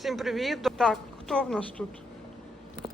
Всім привіт. Так, хто в нас тут?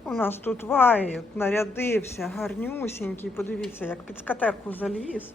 У нас тут Вайт нарядився, гарнюсінький. Подивіться, як під скатерку заліз.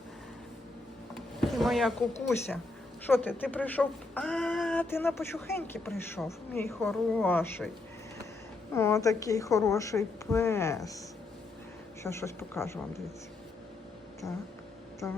Ти моя кукуся. Що ти? Ти прийшов? А, ти на почухеньки прийшов, мій хороший. О, такий хороший пес. Ще щось покажу вам, дивіться. Так, так,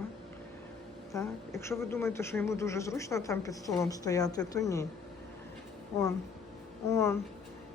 так. Якщо ви думаєте, що йому дуже зручно там під столом стояти, то ні. Он, он,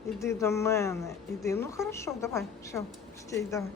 іди до мене, іди. Ну хорошо, давай, все, стій, давай.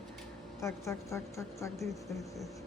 Так, так, так, так, так, дивіться, дивіться.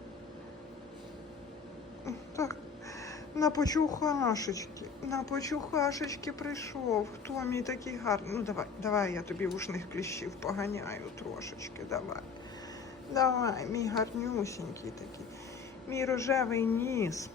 Так. На почухашечки, на почухашечки прийшов. Хто мій такий гарний? Ну давай, давай, я тобі вушних кліщів поганяю трошечки, давай. Давай, мій гарнюсінький такий. Мій рожевий ніс.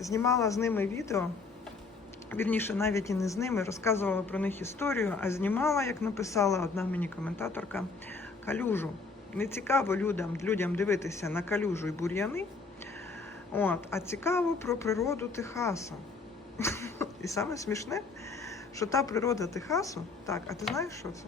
Знімала з ними відео. Вірніше, навіть і не з ними, розказувала про них історію, а знімала, як написала одна мені коментаторка, калюжу. Не цікаво людям, людям дивитися на калюжу і бур'яни. От, а цікаво про природу Техасу. І саме смішне, що та природа Техасу, так, а ти знаєш, що це?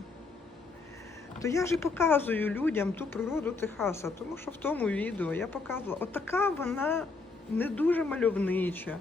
То я ж і показую людям ту природу Техаса, тому що в тому відео я показувала, отака вона не дуже мальовнича.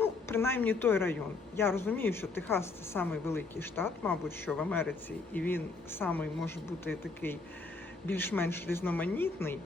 Ну, принаймні той район. Я розумію, що Техас це самий великий штат, мабуть, що в Америці, і він самий може бути такий більш-менш різноманітний.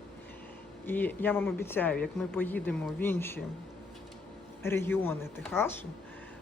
І я вам обіцяю, як ми поїдемо в інші регіони Техасу,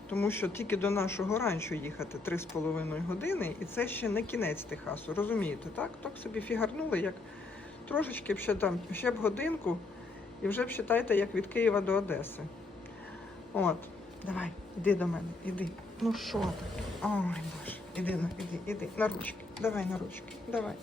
тому що тільки до нашого ранчо їхати 3,5 години, і це ще не кінець Техасу. Розумієте, так? Так собі фігарнули, як трошечки б ще там, ще б годинку, і вже б вважайте, як від Києва до Одеси. От, давай, іди до мене, іди. Ну що ти? Ой, Боже, іди, на- іди, іди, на ручки. Давай на ручки. Давай,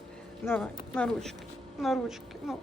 давай, на ручки, на ручки. Ну,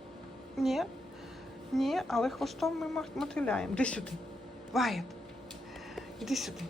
ні, ні, але хвостом ми мотиляємо. Іди сюди. Ваєт. Іди сюди.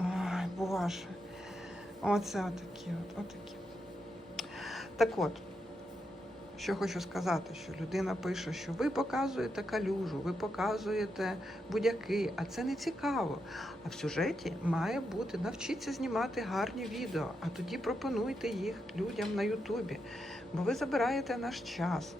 Ой, Боже. Оце отакі от, отакі. Так от, що хочу сказати, що людина пише, що ви показуєте калюжу, ви показуєте будь-яки, а це не цікаво. А в сюжеті має бути навчіться знімати гарні відео, а тоді пропонуйте їх людям на Ютубі, бо ви забираєте наш час.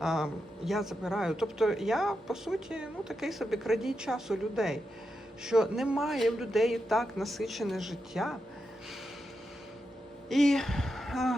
А, я забираю. Тобто я, по суті, ну такий собі крадій часу людей, що немає в людей так насичене життя. І а,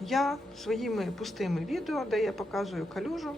я своїми пустими відео, де я показую калюжу,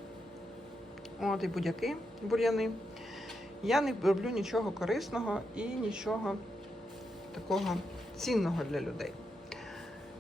от і будь-які бур'яни, я не роблю нічого корисного і нічого такого цінного для людей.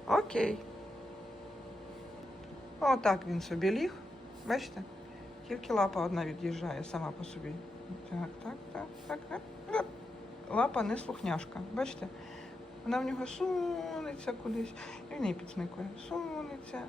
Окей. Отак він собі ліг. Бачите? Тільки лапа одна від'їжджає сама по собі. Так, так, так, так, так. Лапа не слухняшка. Бачите? Вона в нього сунеться кудись. І він її підсмикує. Сунеться.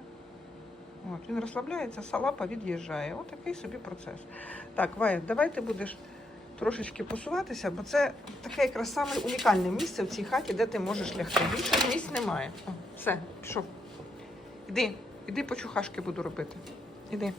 От, він розслабляється, са- лапа від'їжджає. Ось такий собі процес. Так, Вая, давай ти будеш трошечки посуватися, бо це таке якраз саме унікальне місце в цій хаті, де ти можеш лягти. Більше місць немає. О, все, пішов. Іди, іди почухашки буду робити. Іди.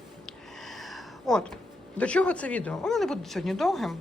От, до чого це відео? Воно не буде сьогодні довгим,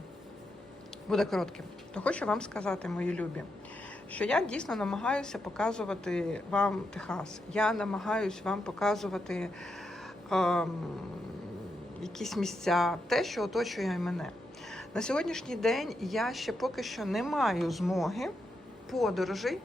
буде коротким. То хочу вам сказати, мої любі, що я дійсно намагаюся показувати вам Техас. Я намагаюся вам показувати ем, якісь місця, те, що оточує мене. На сьогоднішній день я ще поки що не маю змоги подорожей.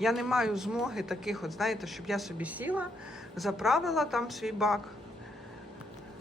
Я не маю змоги таких, от знаєте, щоб я собі сіла, заправила там свій бак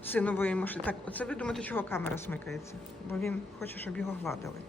синової машини. Так, оце ви думаєте, чого камера смикається? Бо він хоче, щоб його гладили.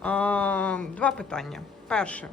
Два питання. Перше.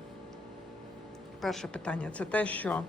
Перше питання це те, що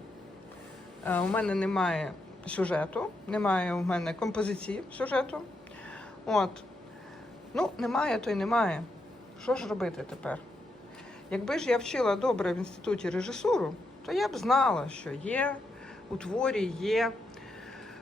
е, у мене немає сюжету, немає у мене композиції сюжету. От. Ну, немає, то й немає. Що ж робити тепер? Якби ж я вчила добре в інституті режисуру, то я б знала, що є у творі є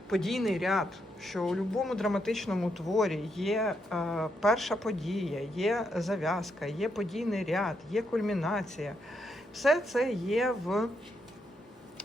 подійний ряд, що у будь-якому драматичному творі є е, перша подія, є зав'язка, є подійний ряд, є кульмінація. Все це є в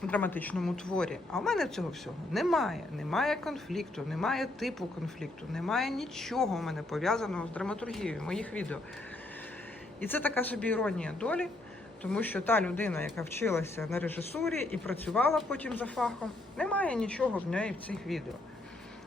драматичному творі. А в мене цього всього немає. Немає конфлікту, немає типу конфлікту, немає нічого у мене пов'язаного з драматургією моїх відео. І це така собі іронія долі, тому що та людина, яка вчилася на режисурі і працювала потім за фахом, немає нічого в неї в цих відео.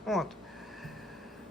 От.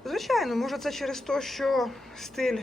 Звичайно, може це через те, що стиль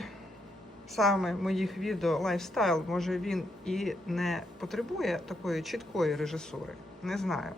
саме моїх відео лайфстайл, може він і не потребує такої чіткої режисури. Не знаю.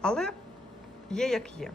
Але є як є.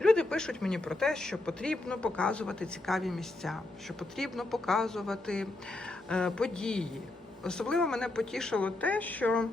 Люди пишуть мені про те, що потрібно показувати цікаві місця, що потрібно показувати е, події. Особливо мене потішило те, що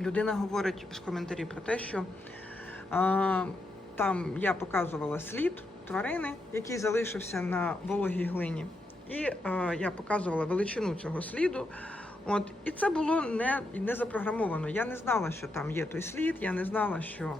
людина говорить з коментарі про те, що е, там я показувала слід тварини, який залишився на вологій глині. І е, я показувала величину цього сліду. От, і це було не, не запрограмовано. Я не знала, що там є той слід, я не знала, що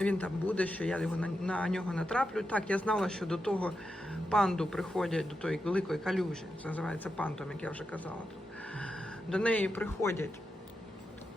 він там буде, що я його на, на нього натраплю. Так, я знала, що до того панду приходять до тої великої калюжі. Це називається пандом, як я вже казала. До неї приходять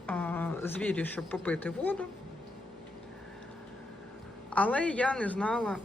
а, звірі, щоб попити воду. Але я не знала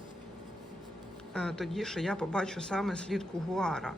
е, тоді, що я побачу саме слід кугуара.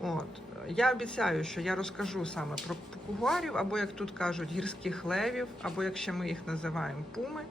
От. Я обіцяю, що я розкажу саме про кугуарів, або, як тут кажуть, гірських левів, або як ще ми їх називаємо пуми.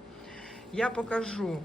Я покажу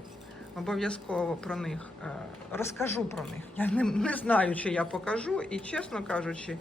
обов'язково про них, е, розкажу про них. Я не, не знаю, чи я покажу, і чесно кажучи,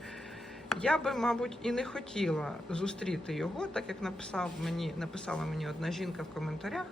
я би, мабуть, і не хотіла зустріти його, так як написав мені, написала мені одна жінка в коментарях,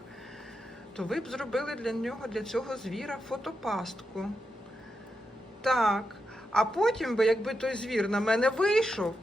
то ви б зробили для нього, для цього звіра фотопастку. Так. А потім би, якби той звір на мене вийшов,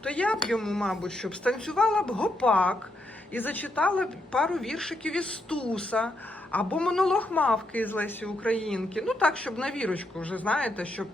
то я б йому, мабуть, щоб станцювала б гопак і зачитала б пару віршиків із Туса або монолог мавки з Лесі Українки. Ну так, щоб на вірочку вже знаєте, щоб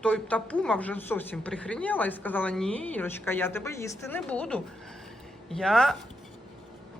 той та пума вже зовсім прихреніла і сказала: Ні, Ірочка, я тебе їсти не буду. Я.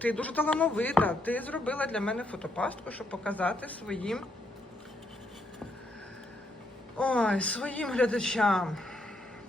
Ти дуже талановита. Ти зробила для мене фотопастку, щоб показати своїм. Ой, своїм глядачам.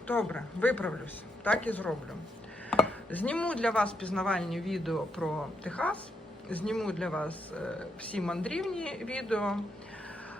Добре, виправлюсь, так і зроблю. Зніму для вас пізнавальні відео про Техас, зніму для вас е, всі мандрівні відео.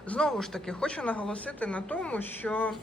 Знову ж таки, хочу наголосити на тому, що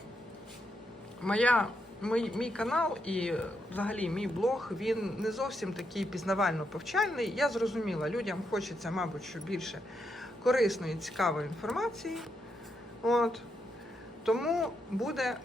моя, мій, мій канал і е, взагалі мій блог він не зовсім такий пізнавально-повчальний. Я зрозуміла, людям хочеться, мабуть, що більше корисної, цікавої інформації. От. Тому буде,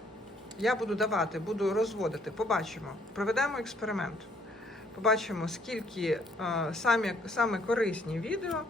я буду давати, буду розводити, побачимо, проведемо експеримент. Побачимо, скільки е, самі, саме корисні відео,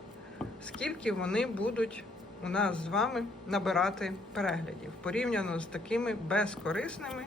скільки вони будуть у нас з вами набирати переглядів порівняно з такими безкорисними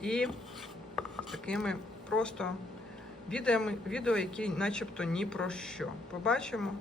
і такими просто відео, відео, які начебто ні про що. Побачимо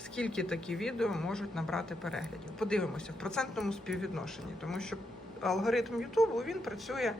скільки такі відео можуть набрати переглядів. Подивимося в процентному співвідношенні, тому що алгоритм Ютубу він працює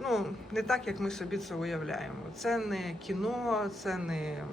ну, не так, як ми собі це уявляємо. Це не кіно, це не.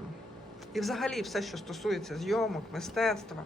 І взагалі все, що стосується зйомок, мистецтва,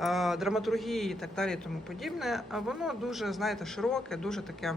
е, драматургії і так далі, і тому подібне, воно дуже, знаєте, широке, дуже таке.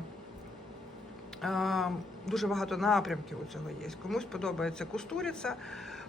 Дуже багато напрямків у цього є. Комусь подобається кустуриця,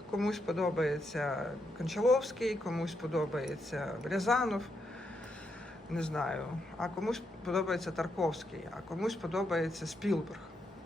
комусь подобається Кончаловський, комусь подобається Рязанов, не знаю, а комусь подобається Тарковський, а комусь подобається Спілберг.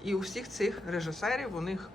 І у всіх цих режисерів у них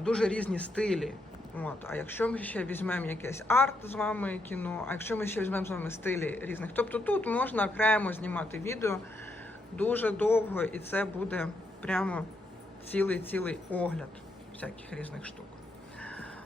дуже різні стилі. От. А якщо ми ще візьмемо якесь арт з вами кіно, а якщо ми ще візьмемо з вами стилі різних, тобто тут можна окремо знімати відео дуже довго, і це буде прямо цілий-цілий огляд всяких різних штук.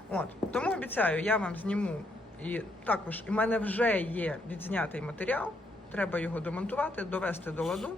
От, тому обіцяю, я вам зніму. І також у мене вже є відзнятий матеріал. Треба його домонтувати, довести до ладу.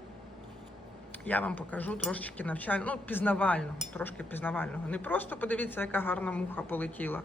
Я вам покажу трошечки навчального, ну, пізнавального, трошки пізнавального. Не просто подивіться, яка гарна муха полетіла.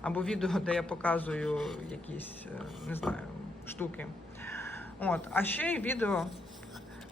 Або відео, де я показую якісь, е, не знаю, штуки. От, а ще й відео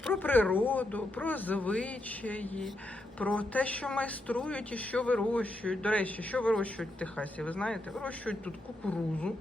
про природу, про звичаї, про те, що майструють і що вирощують. До речі, що вирощують в Техасі? Ви знаєте, вирощують тут кукурузу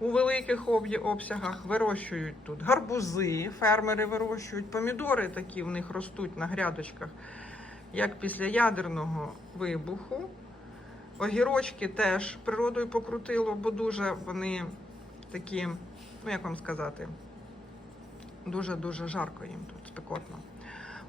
у великих обсягах, вирощують тут гарбузи, фермери вирощують, помідори такі в них ростуть на грядочках, як після ядерного вибуху. Огірочки теж природою покрутило, бо дуже вони такі, ну як вам сказати, Дуже-дуже жарко їм тут, спекотно.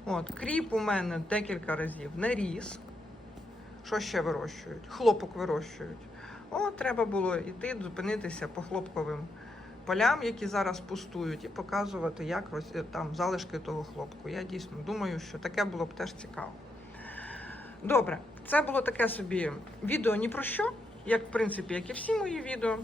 От, кріп у мене декілька разів не ріс. Що ще вирощують? Хлопок вирощують. О, треба було йти, зупинитися по хлопковим полям, які зараз пустують, і показувати, як роз- там залишки того хлопку. Я дійсно думаю, що таке було б теж цікаво. Добре, це було таке собі відео ні про що, як в принципі, як і всі мої відео.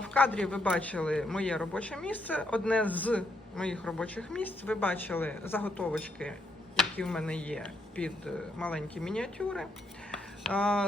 В кадрі ви бачили моє робоче місце. Одне з моїх робочих місць. Ви бачили заготовочки, які в мене є під е, маленькі мініатюри.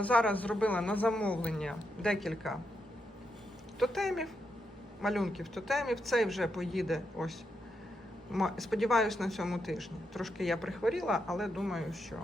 Зараз зробила на замовлення декілька тотемів, малюнків тотемів. Цей вже поїде ось. Сподіваюсь, на цьому тижні. Трошки я прихворіла, але думаю, що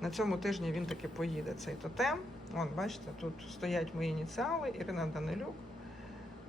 на цьому тижні він таки поїде цей тотем. Вон, бачите, тут стоять мої ініціали Ірина Данилюк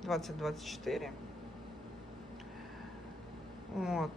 2024. От.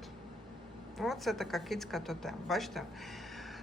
Оце така кицька тотем. Бачите?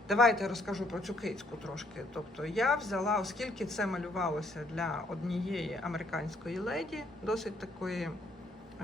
Давайте я розкажу про цю кицьку трошки. Тобто я взяла, оскільки це малювалося для однієї американської леді, досить такої е,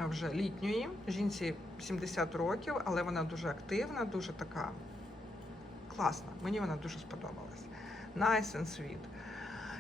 вже літньої, жінці 70 років, але вона дуже активна, дуже така класна. Мені вона дуже сподобалась. Nice and sweet.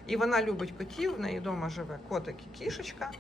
І вона любить котів, в неї вдома живе котик і кішечка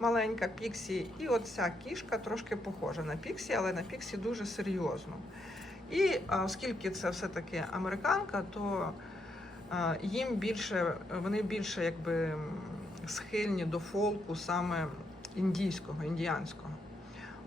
маленька Піксі. І от ця кішка трошки похожа на Піксі, але на Піксі дуже серйозно. І оскільки це все-таки американка, то їм більше, вони більше якби схильні до фолку саме індійського, індіанського.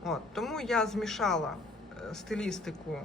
От, тому я змішала е, стилістику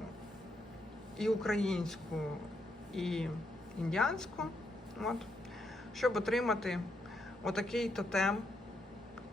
і українську, і індіанську, от, щоб отримати отакий тотем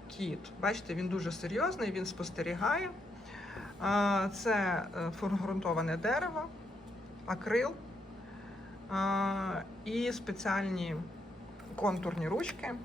кіт. Бачите, він дуже серйозний, він спостерігає. Це е, фургрунтоване дерево, акрил і спеціальні контурні ручки.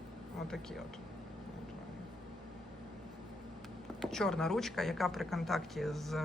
Отакі от. Чорна ручка, яка при контакті з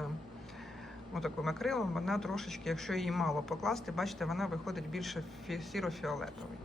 отаким акрилом, вона трошечки, якщо її мало покласти, бачите, вона виходить більше фі- сіро-фіолетовий.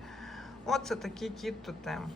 Оце такий кіт тотем.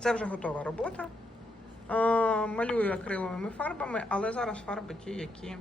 Це вже готова робота. Е, Малюю акриловими фарбами, але зараз фарби ті, які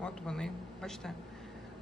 от вони, бачите,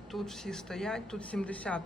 тут всі стоять, тут 70.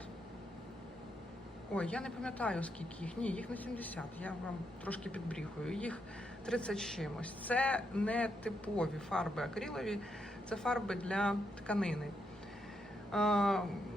Ой, я не пам'ятаю, скільки їх. Ні, їх не 70, я вам трошки підбріхую. Їх 30 чимось. Це не типові фарби акрилові, це фарби для тканини. Е,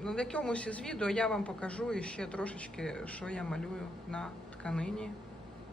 На якомусь із відео я вам покажу іще трошечки, що я малюю на тканині,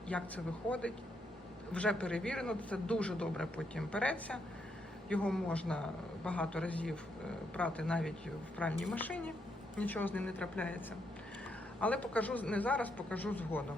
як це виходить. Вже перевірено, це дуже добре потім переться. Його можна багато разів е, прати навіть в пральній машині, нічого з ним не трапляється. Але покажу не зараз, покажу згодом.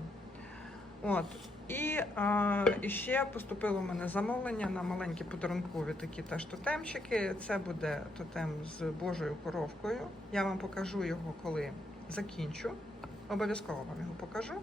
От. І, а, і ще поступило в мене замовлення на маленькі подарункові такі теж тотемчики. Це буде тотем з Божою коровкою. Я вам покажу його, коли закінчу. Обов'язково вам його покажу.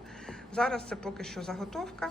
Зараз це поки що заготовка.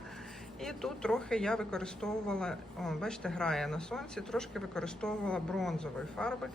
І тут трохи я використовувала, о, бачите, грає на сонці, трошки використовувала бронзової фарби.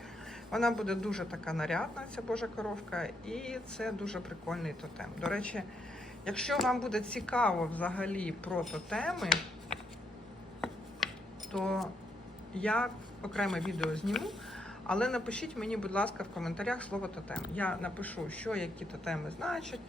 Вона буде дуже така нарядна, ця Божа коровка, і це дуже прикольний тотем. До речі, якщо вам буде цікаво взагалі про тотеми, то я окреме відео зніму. Але напишіть мені, будь ласка, в коментарях слово тотем. Я напишу, що які тотеми значать.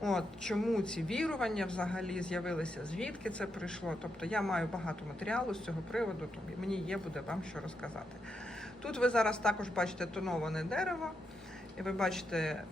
От чому ці вірування взагалі з'явилися, звідки це прийшло. Тобто я маю багато матеріалу з цього приводу, то мені є буде вам що розказати. Тут ви зараз також бачите тоноване дерево, і ви бачите е,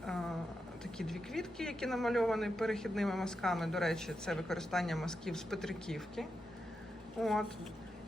такі дві квітки, які намальовані перехідними мазками. До речі, це використання мазків з Петриківки. От.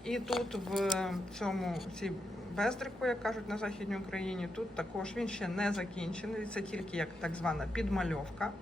І тут в цьому цій бездрику, як кажуть на Західній Україні, тут також він ще не закінчений. Це тільки як так звана підмальовка.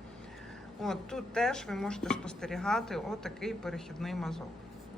От тут теж ви можете спостерігати отакий перехідний мазок.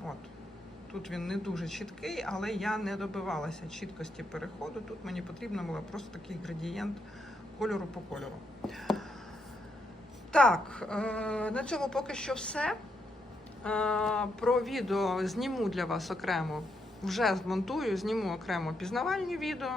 От. Тут він не дуже чіткий, але я не добивалася чіткості переходу. Тут мені потрібно було просто такий градієнт кольору по кольору. Так, е, на цьому поки що все. Е, Про відео зніму для вас окремо, вже змонтую, зніму окремо пізнавальні відео.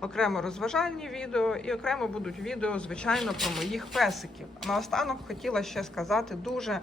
окремо розважальні відео і окремо будуть відео, звичайно, про моїх песиків. Наостанок хотіла ще сказати дуже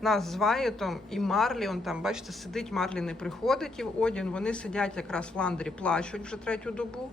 нас з Ваєтом і Марлі, он там, бачите, сидить, Марлі не приходить і в Одін. Вони сидять якраз в ландрі, плачуть вже третю добу,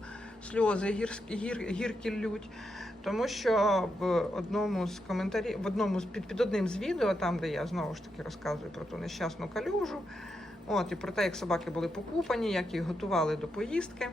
сльози гір, гір, гіркі лють. Тому що в одному з коментарів, в одному з під, під одним з відео, там, де я знову ж таки розказую про ту нещасну калюжу, от, і про те, як собаки були покупані, як їх готували до поїздки.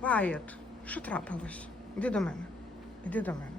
Ваєт, що трапилось? Іди до мене. Іди до мене.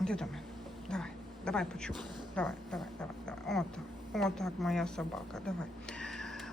Іди до мене. Давай, давай почухай. Давай, давай, давай, давай. Отак. Отак моя собака. Давай.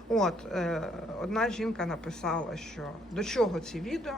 От, е, одна жінка написала, що до чого ці відео?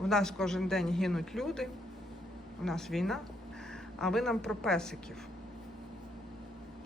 У нас кожен день гинуть люди, у нас війна, а ви нам про песиків.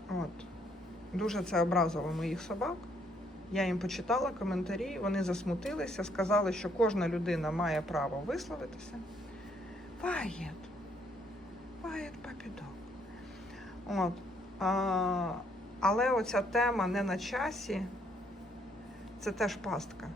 От. Дуже це образило моїх собак. Я їм почитала коментарі, вони засмутилися, сказали, що кожна людина має право висловитися. Ваєт. Ваєт папідок. От. А, але оця тема не на часі, це теж пастка.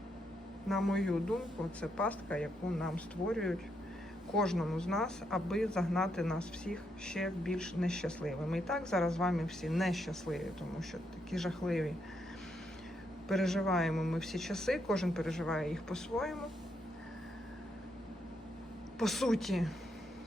На мою думку, це пастка, яку нам створюють кожному з нас, аби загнати нас всіх ще більш нещасливими. І так зараз з вами всі нещасливі, тому що такі жахливі переживаємо ми всі часи, кожен переживає їх по-своєму. По суті,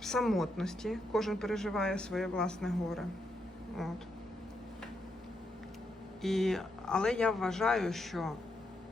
в самотності кожен переживає своє власне горе. От. І, але я вважаю, що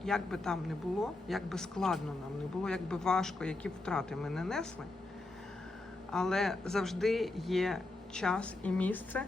як би там не було, як би складно нам не було, як би важко, які втрати ми не несли, але завжди є час і місце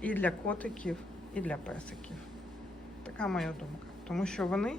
і для котиків, і для песиків. Така моя думка. Тому що вони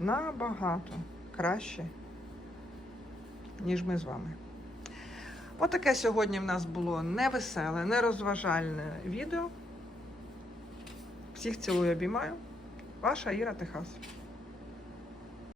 набагато краще, ніж ми з вами. Отаке сьогодні в нас було невеселе, нерозважальне відео. Всіх цілую обіймаю. Ваша Іра Техас.